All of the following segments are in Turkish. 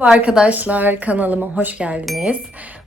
Merhaba Arkadaşlar kanalıma hoş geldiniz.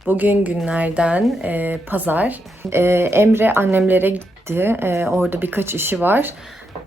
Bugün günlerden e, pazar. E, Emre annemlere gitti. E, orada birkaç işi var.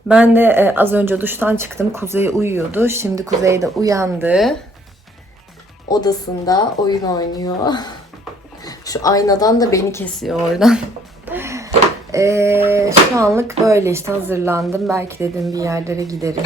Ben de e, az önce duştan çıktım. Kuzey uyuyordu. Şimdi Kuzey de uyandı. Odasında oyun oynuyor. Şu aynadan da beni kesiyor oradan. Ee, şu anlık böyle işte hazırlandım. Belki dedim bir yerlere giderim.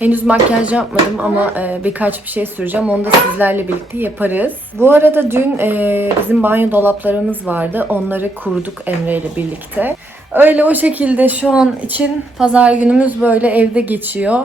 Henüz makyaj yapmadım ama e, birkaç bir şey süreceğim. Onu da sizlerle birlikte yaparız. Bu arada dün e, bizim banyo dolaplarımız vardı. Onları kurduk Emre ile birlikte. Öyle o şekilde şu an için pazar günümüz böyle evde geçiyor.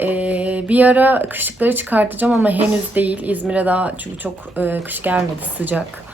E, bir ara kışlıkları çıkartacağım ama henüz değil. İzmir'e daha çünkü çok e, kış gelmedi sıcak.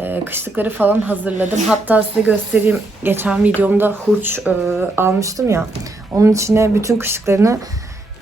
Ee, kışlıkları falan hazırladım. Hatta size göstereyim. Geçen videomda hurç e, almıştım ya. Onun içine bütün kışlıklarını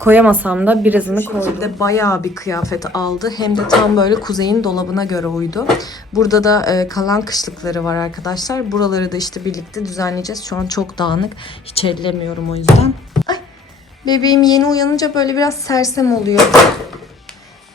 koyamasam da birazını koydum. De bayağı bir kıyafet aldı. Hem de tam böyle kuzeyin dolabına göre uydu. Burada da e, kalan kışlıkları var arkadaşlar. Buraları da işte birlikte düzenleyeceğiz. Şu an çok dağınık. Hiç ellemiyorum o yüzden. Ay, bebeğim yeni uyanınca böyle biraz sersem oluyor.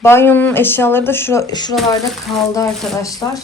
Banyonun eşyaları da şura- şuralarda kaldı arkadaşlar.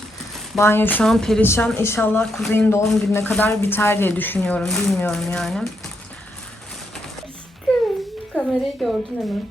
Banyo şu an perişan. İnşallah Kuzey'in doğum gününe kadar biter diye düşünüyorum. Bilmiyorum yani. Kamerayı gördün hemen.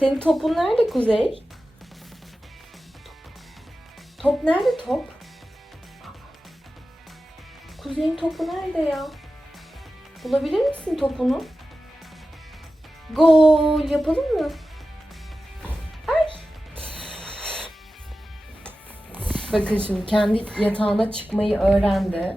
Senin topun nerede Kuzey? Top nerede top? Kuzey'in topu nerede ya? Bulabilir misin topunu? Gol yapalım mı? Ay. Bakın şimdi kendi yatağına çıkmayı öğrendi.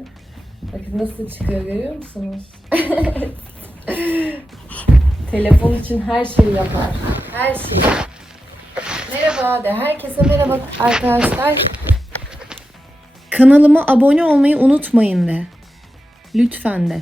Bakın nasıl çıkıyor görüyor musunuz? Telefon için her şeyi yapar. Her şeyi. Merhaba de. Herkese merhaba arkadaşlar. Kanalıma abone olmayı unutmayın de. Lütfen de.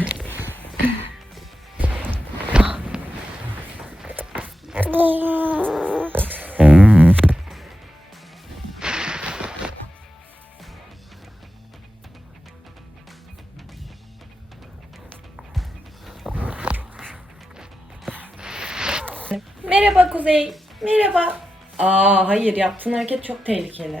Hayır yaptığın hareket çok tehlikeli.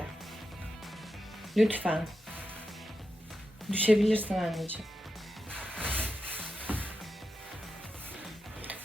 Lütfen. Düşebilirsin anneciğim.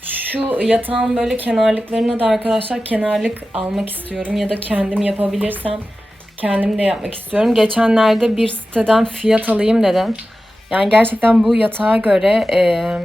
Şu yatağın böyle kenarlıklarına da arkadaşlar kenarlık almak istiyorum ya da kendim yapabilirsem kendim de yapmak istiyorum. Geçenlerde bir siteden fiyat alayım dedim. Yani gerçekten bu yatağa göre e,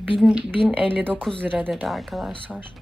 1000 1059 lira dedi arkadaşlar.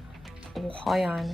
Oha yani.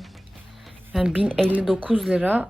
Yani 1059 lira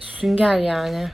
sünger yani.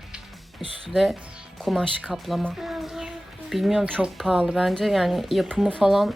Üstü de kumaş kaplama. Bilmiyorum çok pahalı bence. Yani yapımı falan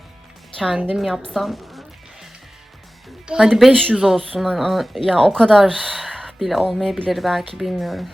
kendim yapsam hadi 500 olsun. Hani, ya o kadar bile olmayabilir belki bilmiyorum.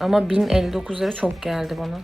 Ama 1059 lira çok geldi bana.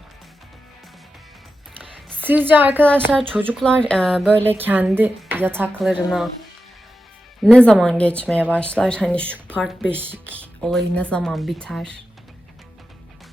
Sizce arkadaşlar çocuklar e, böyle kendi yataklarına ne zaman geçmeye başlar? Hani şu park beşik olayı ne zaman biter?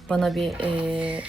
Bana bir e,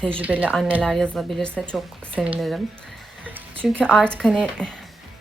tecrübeli anneler yazabilirse çok sevinirim. Çünkü artık hani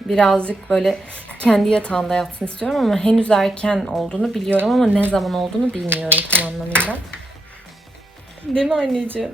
birazcık böyle kendi yatağında yatsın istiyorum ama henüz erken olduğunu biliyorum ama ne zaman olduğunu bilmiyorum tam anlamıyla. Değil mi anneciğim?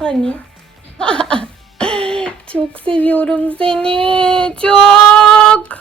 Öp anne. çok seviyorum seni. Çok.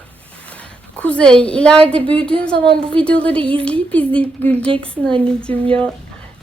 Kuzey, ileride büyüdüğün zaman bu videoları izleyip izleyip güleceksin anneciğim ya.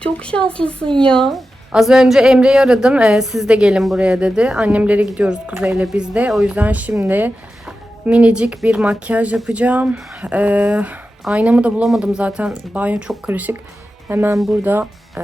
Çok şanslısın ya. Az önce Emre'yi aradım. Ee, siz de gelin buraya dedi. Annemlere gidiyoruz Kuzey'le biz de. O yüzden şimdi minicik bir makyaj yapacağım. Ee, aynamı da bulamadım zaten. Banyo çok karışık. Hemen burada e,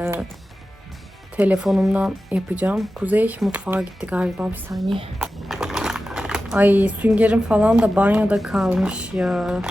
telefonumdan yapacağım. Kuzey mutfağa gitti galiba bir saniye. Ay süngerim falan da banyoda kalmış ya.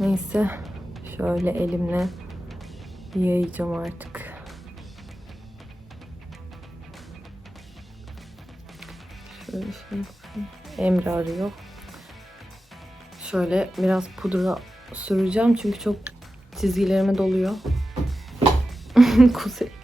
Neyse. Şöyle elimle yayacağım artık. Şöyle şey. Emre arıyor. Şöyle biraz pudra süreceğim çünkü çok çizgilerime doluyor. Kuzey.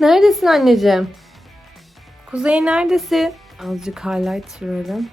Neredesin anneciğim? Kuzey neredesin? Azıcık highlight sürelim.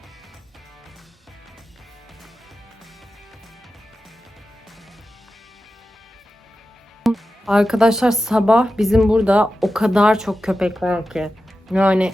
Arkadaşlar sabah bizim burada o kadar çok köpek var ki. Yani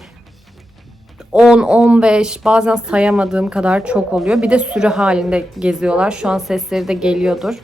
10, 15 bazen sayamadığım kadar çok oluyor. Bir de sürü halinde geziyorlar. Şu an sesleri de geliyordur.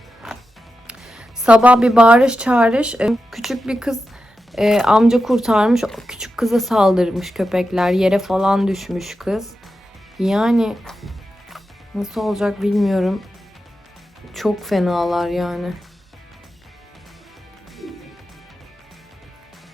Sabah bir bağırış çağırış. e, Küçük bir kız e, amca kurtarmış. Küçük kıza saldırmış köpekler. Yere falan düşmüş kız. Yani nasıl olacak bilmiyorum. Çok fenalar yani.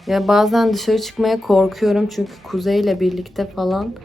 Ya bazen dışarı çıkmaya korkuyorum çünkü Kuzey ile birlikte falan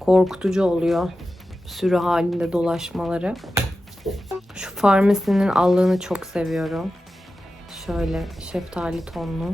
korkutucu oluyor sürü halinde dolaşmaları. Şu farmasinin allığını çok seviyorum. Şöyle şeftali tonlu.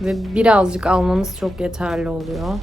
Ve birazcık almanız çok yeterli oluyor.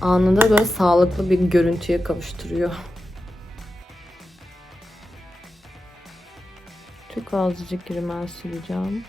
Anında böyle sağlıklı bir görüntüye kavuşturuyor. Çok azıcık rimel süreceğim.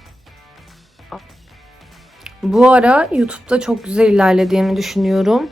Bu ara YouTube'da çok güzel ilerlediğimi düşünüyorum.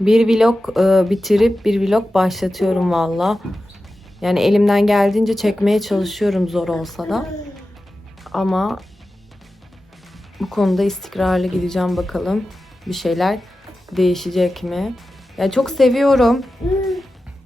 Bir vlog e, bitirip bir vlog başlatıyorum valla. Yani elimden geldiğince çekmeye çalışıyorum zor olsa da. Ama bu konuda istikrarlı gideceğim bakalım. Bir şeyler değişecek mi? Ya çok seviyorum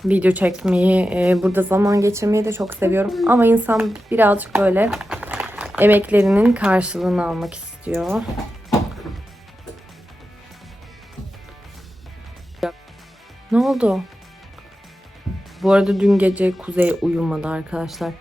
video çekmeyi, e, burada zaman geçirmeyi de çok seviyorum. Ama insan birazcık böyle emeklerinin karşılığını almak istiyor. Ne oldu? Bu arada dün gece Kuzey uyumadı arkadaşlar.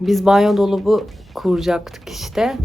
Biz banyo dolabı kuracaktık işte.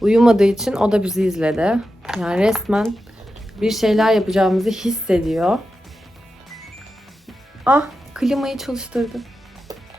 Uyumadığı için o da bizi izledi. Yani resmen bir şeyler yapacağımızı hissediyor. Ah klimayı çalıştırdım.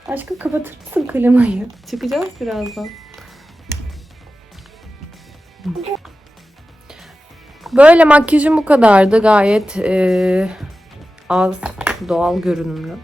Aşkım kapatır mısın klimayı? Çıkacağız birazdan. Böyle makyajım bu kadardı. Gayet eee, az doğal görünümlü.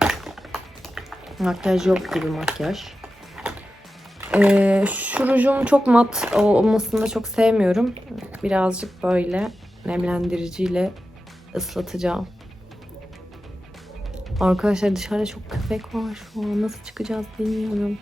Makyaj yok gibi makyaj. Eee şu rujum çok mat olmasını da çok sevmiyorum. Birazcık böyle nemlendiriciyle ıslatacağım. Arkadaşlar dışarıda çok köpek var şu an. Nasıl çıkacağız bilmiyorum.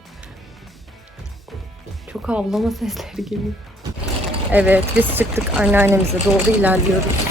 Çok avlama sesleri geliyor. Evet biz çıktık anneannemize doğru ilerliyoruz.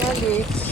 Geldik.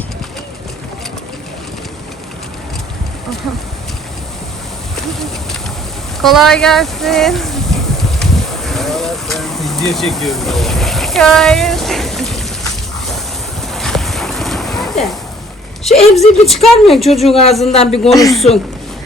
Kolay gelsin. Video çekiyor gelsin. Şu emziği bir çıkarmıyor çocuğun ağzından bir konuşsun.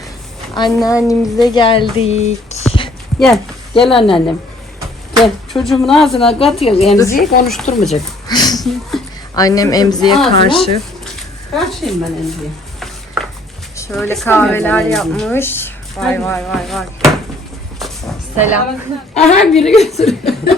Anneannemize geldik. gel, gel anneannem. Gel, çocuğumun ağzına katıyor emziği konuşturmayacak. Annem emziğe Ağzına. karşı. Karşıyım ben emziğe. Şöyle kahveler yapmış. Vay vay vay vay. Selam. Aha biri götürüyor.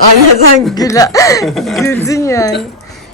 Anne sen güle, güldün yani.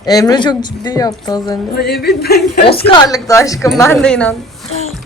Emre çok ciddi yaptı az önce. Evet ben Oscar'lıktı aşkım ben de inan.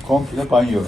Komple banyo.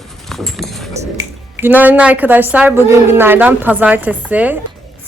Günaydın arkadaşlar. Bugün günlerden pazartesi.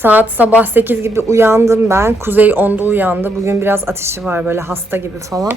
Saat sabah 8 gibi uyandım ben. Kuzey 10'da uyandı. Bugün biraz ateşi var böyle hasta gibi falan.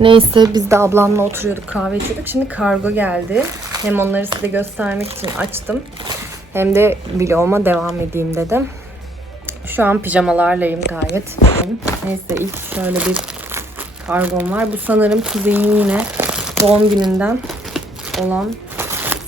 Neyse biz de ablamla oturuyorduk kahve içiyorduk. Şimdi kargo geldi. Hem onları size göstermek için açtım. Hem de vloguma devam edeyim dedim. Şu an pijamalarlayım gayet. Neyse ilk şöyle bir kargom var. Bu sanırım Kuzey'in yine doğum gününden olan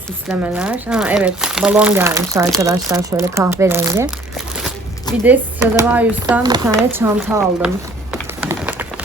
süslemeler. Ha evet balon gelmiş arkadaşlar şöyle kahverengi. Bir de Stradivarius'tan bir tane çanta aldım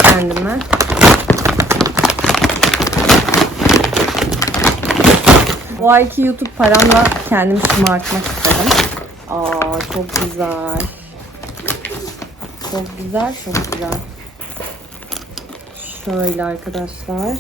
kendime. Bu ayki YouTube paramla kendimi şımartmak istedim. Aa çok güzel. Çok güzel, çok güzel. Şöyle arkadaşlar.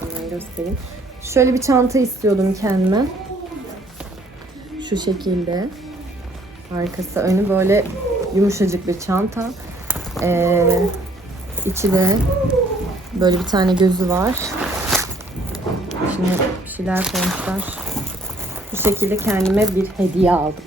Hemen göstereyim. Şöyle bir çanta istiyordum kendime. Şu şekilde. Arkası önü böyle Yumuşacık bir çanta. Ee, içi de böyle bir tane gözü var. Şimdi bir şeyler koymuşlar. Bu şekilde kendime bir hediye aldım.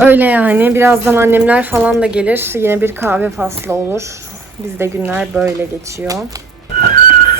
Öyle yani. Birazdan annemler falan da gelir. Yine bir kahve faslı olur. Bizde günler böyle geçiyor.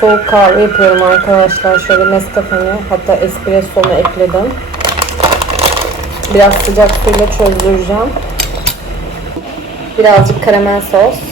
Soğuk kahve yapıyorum arkadaşlar. Şöyle Nescafe'ni hatta espressomu ekledim. Biraz sıcak suyla çözdüreceğim. Birazcık karamel sos.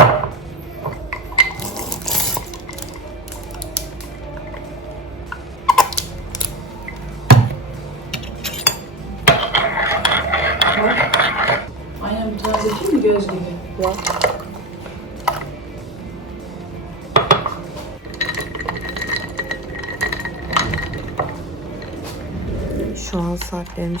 Saatlerimiz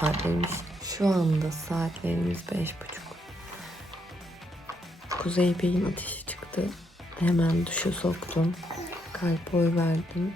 saatlerimiz şu anda saatlerimiz beş buçuk. Kuzey Bey'in ateşi çıktı. Hemen duşa soktum. Kalp boy verdim.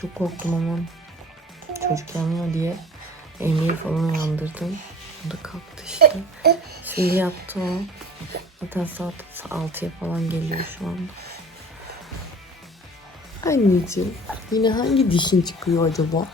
Çok korktum ama çocuk yanıyor diye Emre'yi falan uyandırdım. O da kalktı işte. Şimdi yattı o. Zaten saat 6'ya falan geliyor şu anda. Anneciğim yine hangi dişin çıkıyor acaba?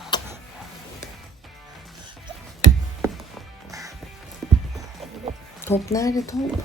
Top nerede top?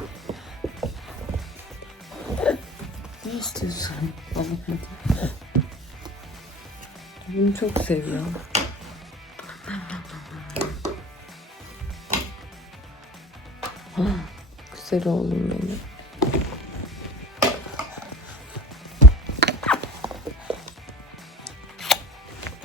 Ne istiyorsun? Al hadi. Bunu çok seviyorum. Güzel oğlum benim.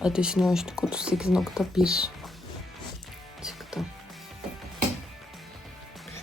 Ateşini ölçtük 38.1 çıktı.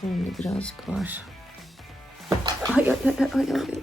Anda birazcık var. Ay ay ay ay. ay.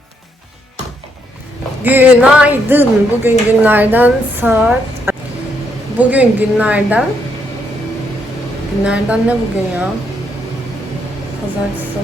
Günaydın. Bugün günlerden saat... Bugün günlerden... Günlerden ne bugün ya? Pazartesi,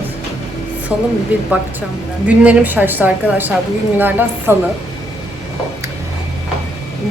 salı. Mı? Bir bakacağım. Günlerim şaştı arkadaşlar. Bugün günlerden salı.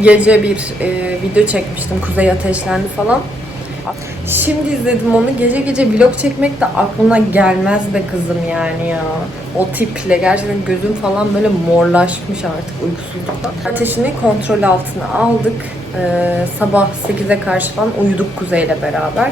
Gece bir e, video çekmiştim. Kuzey ateşlendi falan. Şimdi izledim onu. Gece gece vlog çekmek de aklına gelmez be kızım yani ya. O tiple gerçekten gözüm falan böyle morlaşmış artık uykusuzluktan. Ateşini kontrol altına aldık. Ee, sabah 8'e karşı falan uyuduk Kuzey'le beraber.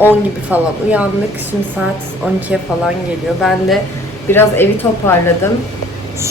10 gibi falan uyandık. Şimdi saat 12'ye falan geliyor. Ben de biraz evi toparladım.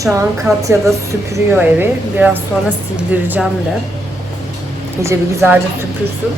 Şu an Katya da süpürüyor evi. Biraz sonra sildireceğim de. İyice bir güzelce süpürsün.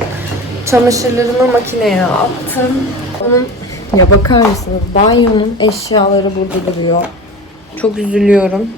Çamaşırlarımı makineye attım. Onun ya bakar mısınız? Banyonun eşyaları burada duruyor. Çok üzülüyorum.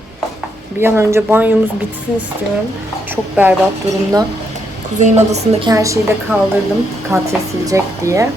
Bir an önce banyomuz bitsin istiyorum. Çok berbat durumda. Kuzey'in odasındaki her şeyi de kaldırdım. Katya silecek diye.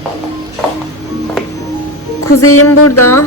Kuzey'im burada.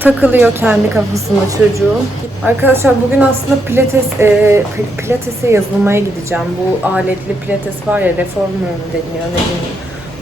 Takılıyor kendi kafasında çocuğu. Arkadaşlar bugün aslında pilates e, pilatese yazılmaya gideceğim. Bu aletli pilates var ya reformer mu deniyor ne bileyim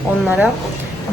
onlara.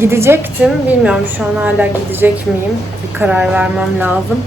Gidecektim. Bilmiyorum şu an hala gidecek miyim? Bir karar vermem lazım.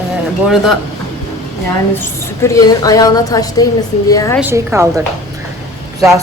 E, bu arada yani süpürgenin ayağına taş değmesin diye her şeyi kaldır. Güzel.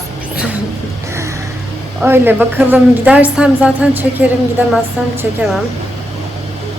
Öyle bakalım gidersem zaten çekerim gidemezsem çekemem.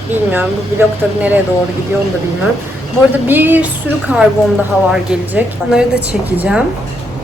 Bilmiyorum bu vlog tabii nereye doğru gidiyor onu da bilmiyorum. Bu arada bir sürü karbon daha var gelecek. Onları da çekeceğim.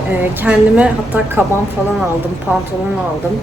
Ee, kendime hatta kaban falan aldım, pantolon aldım.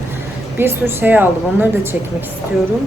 Bir sürü şey aldım. Onları da çekmek istiyorum.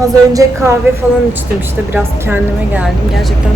Az önce kahve falan içtim işte biraz kendime geldim. Gerçekten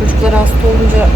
çocuklar hasta olunca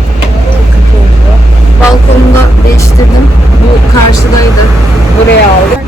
çok kötü oluyor. Balkonumu da değiştirdim. Bu karşıdaydı. Buraya aldım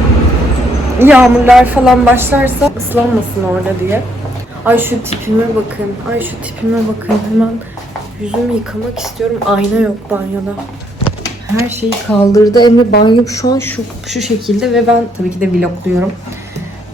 yağmurlar falan başlarsa ıslanmasın orada diye. Ay şu tipime bakın. Ay şu tipime bakın. Hemen yüzümü yıkamak istiyorum. Ayna yok banyoda. Her şeyi kaldırdı. Emre banyom şu an şu, şu şekilde ve ben tabii ki de vlogluyorum.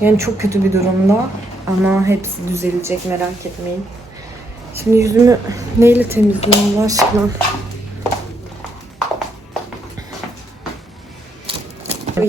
Yani çok kötü bir durumda ama hepsi düzelecek merak etmeyin. Şimdi yüzümü neyle temizleyeyim Allah aşkına?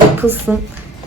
Yapılsın.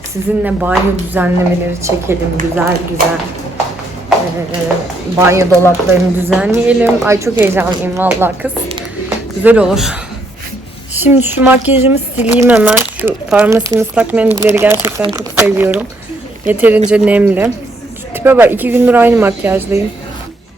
Sizinle banyo düzenlemeleri çekelim güzel güzel. Ee, banyo dolaplarını düzenleyelim. Ay çok heyecanlıyım vallahi kız. Güzel olur. Şimdi şu makyajımı sileyim hemen. Şu farmasinin ıslak mendilleri gerçekten çok seviyorum. Yeterince nemli. Tipe bak iki gündür aynı makyajdayım.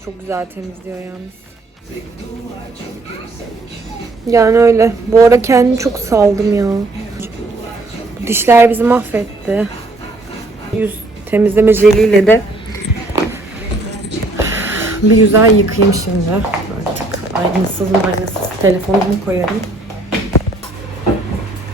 Çok güzel temizliyor yalnız. Yani öyle. Bu ara kendimi çok saldım ya. Dişler bizi mahvetti. Yüz temizleme jeliyle de bir güzel yıkayayım şimdi artık. Aynasız aynasız telefonumu koyarım.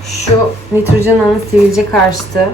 Şu Nitrogena'nın sivilce karşıtı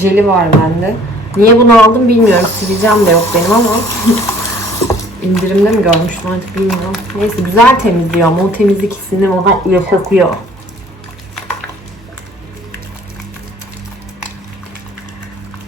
jeli var bende. Niye bunu aldım bilmiyorum. Sivilcem de yok benim ama indirimde mi görmüştüm artık bilmiyorum. Neyse güzel temizliyor ama o temizlik hissini ile kokuyor.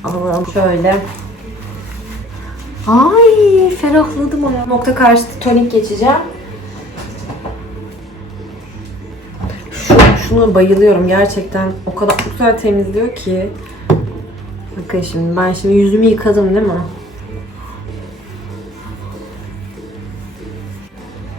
Alalım şöyle. Ay ferahladım ona. Nokta karşıtı tonik geçeceğim. Şu, şunu bayılıyorum gerçekten. O kadar güzel temizliyor ki. Bakın şimdi ben şimdi yüzümü yıkadım değil mi?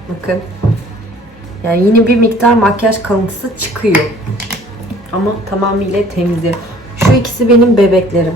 Bakın. Yani yine bir miktar makyaj kalıntısı çıkıyor. Ama tamamıyla temizliyor. Şu ikisi benim bebeklerim.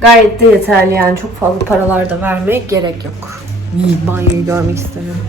Gayet de yeterli yani çok fazla paralar da vermeye gerek yok. İyi, banyoyu görmek istemiyorum.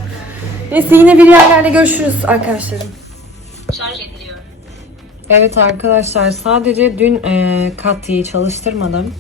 Neyse yine bir yerlerde görüşürüz arkadaşlarım. Evet arkadaşlar sadece dün e, Katya'yı çalıştırmadım.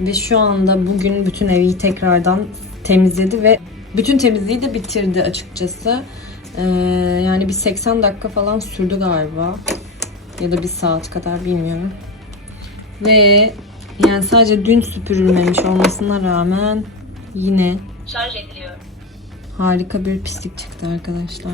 Ve şu anda bugün bütün evi tekrardan temizledi ve bütün temizliği de bitirdi açıkçası. E, yani bir 80 dakika falan sürdü galiba. Ya da bir saat kadar bilmiyorum. Ve yani sadece dün süpürülmemiş olmasına rağmen yine Şarj ediliyor. harika bir pislik çıktı arkadaşlar.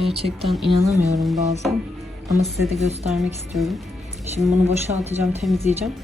Gerçekten inanamıyorum bazen. Ama size de göstermek istiyorum. Şimdi bunu boşaltacağım, temizleyeceğim.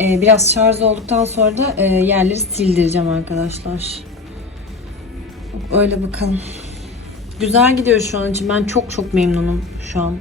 Ee, biraz şarj olduktan sonra da e, yerleri sildireceğim arkadaşlar. Öyle bakalım. Güzel gidiyor şu an için. Ben çok çok memnunum şu an.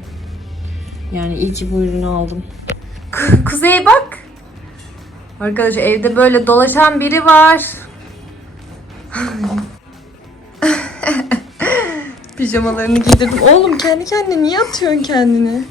Yani iyi ki bu ürünü aldım. Kuzey bak. Arkadaşlar evde böyle dolaşan biri var. Pijamalarını giydirdim. Oğlum kendi kendine niye atıyorsun kendini?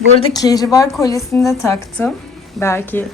Bu arada kehribar kolyesini de taktım. Belki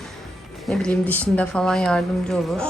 ne bileyim dişinde falan yardımcı olur.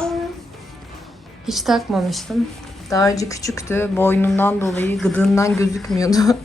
Hiç takmamıştım. Daha önce küçüktü. Boynundan dolayı gıdığından gözükmüyordu.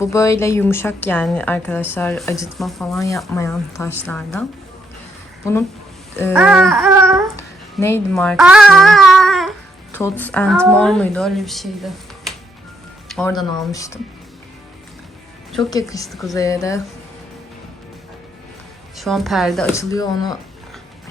Bu böyle yumuşak yani arkadaşlar acıtma falan yapmayan taşlardan. Bunun e, neydi markası? Tots and More muydu? Öyle bir şeydi. Oradan almıştım. Çok yakıştı Kuzey'e de. Şu an perde açılıyor onu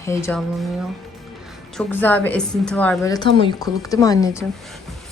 heyecanlanıyor. Çok güzel bir esinti var böyle tam uykuluk değil mi anneciğim?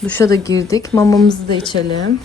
Duşa da girdik. Mamamızı da içelim.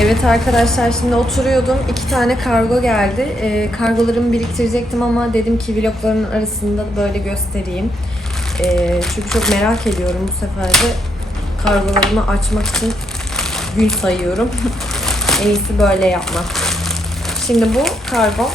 Evet arkadaşlar şimdi oturuyordum. İki tane kargo geldi. Ee, kargolarımı biriktirecektim ama dedim ki vlogların arasında böyle göstereyim. Ee, çünkü çok merak ediyorum bu sefer de kargolarımı açmak için gün sayıyorum. en iyisi böyle yapmak. Şimdi bu kargo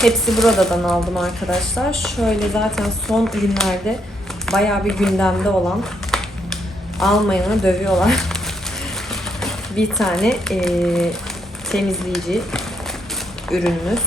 hepsi buradan aldım arkadaşlar. Şöyle zaten son günlerde bayağı bir gündemde olan almayana dövüyorlar. bir tane eee, temizleyici ürünümüz.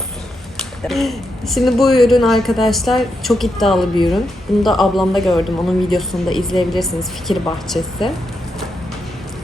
Şimdi bu ürün arkadaşlar çok iddialı bir ürün. Bunu da ablamda gördüm. Onun videosunu da izleyebilirsiniz. Fikir Bahçesi.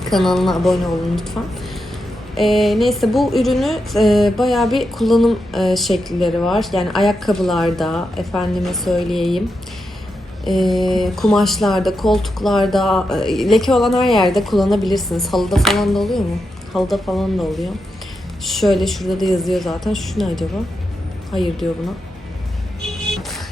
Kanalına abone olun lütfen. Ee, neyse bu ürünü e, bayağı bir kullanım e, şekilleri var. Yani ayakkabılarda, efendime söyleyeyim, e, kumaşlarda, koltuklarda, e, leke olan her yerde kullanabilirsiniz. Halıda falan da oluyor mu? Halıda falan da oluyor. Şöyle şurada da yazıyor zaten. Şu ne acaba? Hayır diyor buna.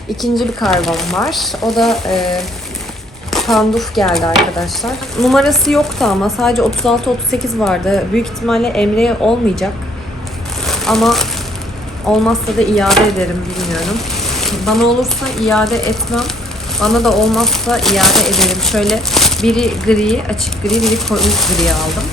İkinci bir kargom var. O da e, panduf geldi arkadaşlar. Numarası yoktu ama sadece 36-38 vardı. Büyük ihtimalle Emre'ye olmayacak. Ama olmazsa da iade ederim bilmiyorum. Bana olursa iade etmem. Bana da olmazsa iade ederim. Şöyle biri gri, açık gri, biri koyu gri aldım.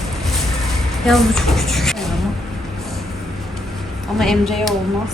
Yalnız bu çok küçük. Ama Emre'ye olmaz.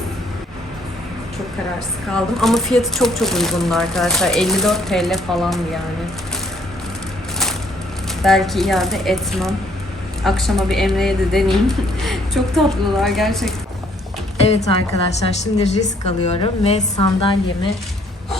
Çok kararsız kaldım. Ama fiyatı çok çok uygundu arkadaşlar. 54 TL falandı yani. Belki iade etmem. Akşama bir Emre'ye de deneyeyim. çok tatlılar gerçekten. Evet arkadaşlar şimdi risk alıyorum ve sandalyeme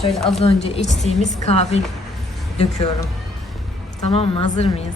şöyle az önce içtiğimiz kahve döküyorum. Tamam mı? Hazır mıyız?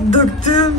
Döktüm.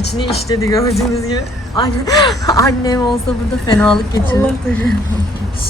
İçine işledi gördüğünüz gibi. Annem olsa burada fenalık geçirir.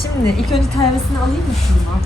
Şimdi ilk önce telvesini alayım mı şundan?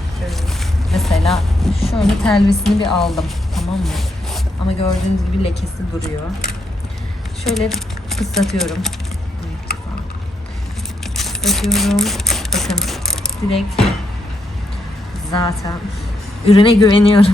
Mesela şöyle telvesini bir aldım. Tamam mı? Ama gördüğünüz gibi lekesi duruyor. Şöyle ıslatıyorum. Islatıyorum. Bakın direkt zaten ürüne güveniyorum.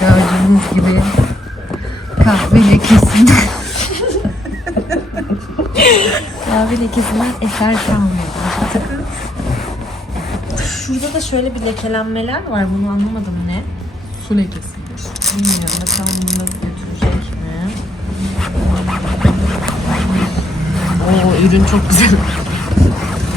Gördüğünüz gibi kahve lekesinden kahve lekesinden eser kalmadı. Şurada da şöyle bir lekelenmeler var. Bunu anlamadım ne? Su lekesidir. Bilmiyorum. Bakalım bunu götürecek mi? Oo ürün çok güzel.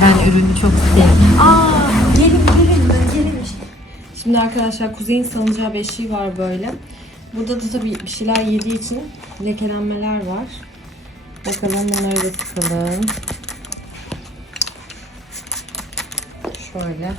Ben ürünü çok sevdim. Aa gelin gelin gelin. Şimdi arkadaşlar Kuzey'in salınacağı beşiği var böyle. Burada da tabii bir şeyler yediği için lekelenmeler var. Bakalım bunları da sıkalım. Şöyle.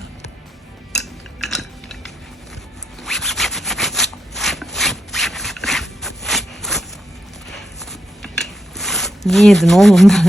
Niye yedin oğlum?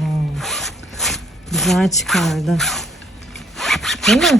Hmm. Güzel çıkardı. Değil mi?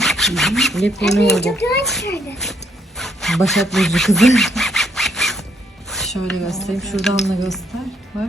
Yepyeni oldu. Çok güzel çıkardı. Başak Burcu kızı. Şöyle göstereyim. Şuradan da göster. Bak.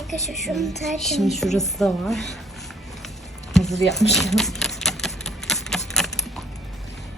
Arkadaşlar şunu tercih Şimdi şurası da var. Hazır yapmışım.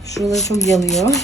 Şuraları çok yalıyor.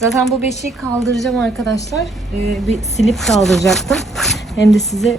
Zaten bu beşiği kaldıracağım arkadaşlar. Ee, bir silip kaldıracaktım. Hem de size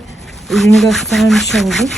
ürünü göstermiş oldum.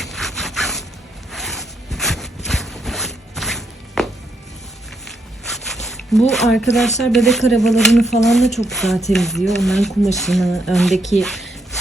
Bu arkadaşlar bebek arabalarını falan da çok güzel temizliyor. Onların kumaşını, öndeki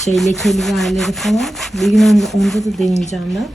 şey lekeli yerleri falan. Bir gün onda, onda da deneyeceğim ben.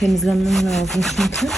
Temizlemem lazım çünkü.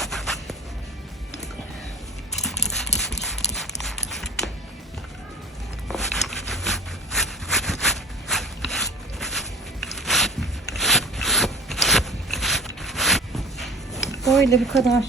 Böyle bu kadar.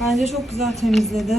Bence çok güzel temizledi.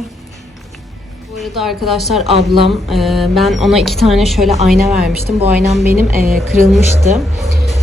Bu arada arkadaşlar ablam e, ben ona iki tane şöyle ayna vermiştim. Bu aynam benim e, kırılmıştı.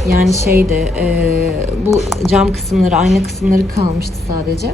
Yani şeydi e, bu cam kısımları ayna kısımları kalmıştı sadece.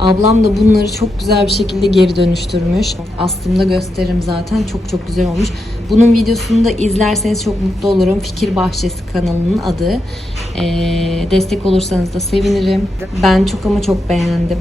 Ablam da bunları çok güzel bir şekilde geri dönüştürmüş. Aslında gösteririm zaten. Çok çok güzel olmuş. Bunun videosunu da izlerseniz çok mutlu olurum. Fikir Bahçesi kanalının adı. E, destek olursanız da sevinirim. Ben çok ama çok beğendim.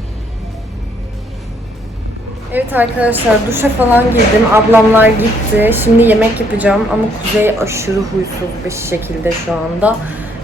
Evet arkadaşlar duşa falan girdim. Ablamlar gitti. Şimdi yemek yapacağım ama Kuzey aşırı huysuz bir şekilde şu anda.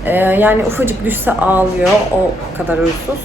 Ee, yani ufacık düşse ağlıyor. O kadar huysuz.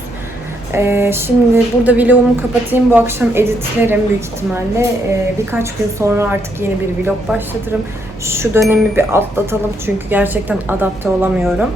Ee, şimdi burada vlogumu kapatayım. Bu akşam editlerim büyük ihtimalle. Ee, birkaç gün sonra artık yeni bir vlog başlatırım. Şu dönemi bir atlatalım çünkü gerçekten adapte olamıyorum.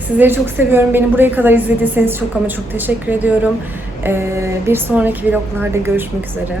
Sizleri çok seviyorum. Beni buraya kadar izlediyseniz çok ama çok teşekkür ediyorum. Ee, bir sonraki vloglarda görüşmek üzere.